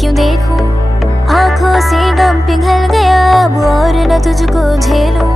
क्यों देखूँ? आँखों से पिघल गया, अब और न तुझको झेलूं।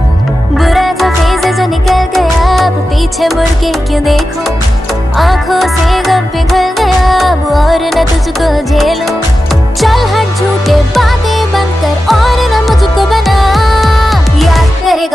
बुरा था फ़ेज़ जो निकल गया, अब पीछे मुड़ के क्यों देखूँ?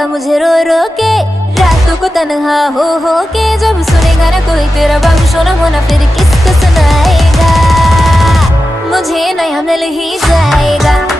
याद मुझे रो रो के। रातों को तनहा हो हो के, जब सुनेगा ना कोई तेरा बंशो न होना फिर किसको सुनाएगा? मुझे नया मिल ही जाएगा।